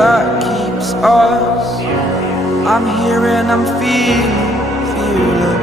that keeps us. I'm here and I'm feeling, feeling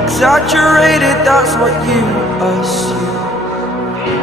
Exaggerated, that's what you assume.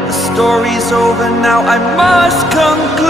The story's over now, I must conclude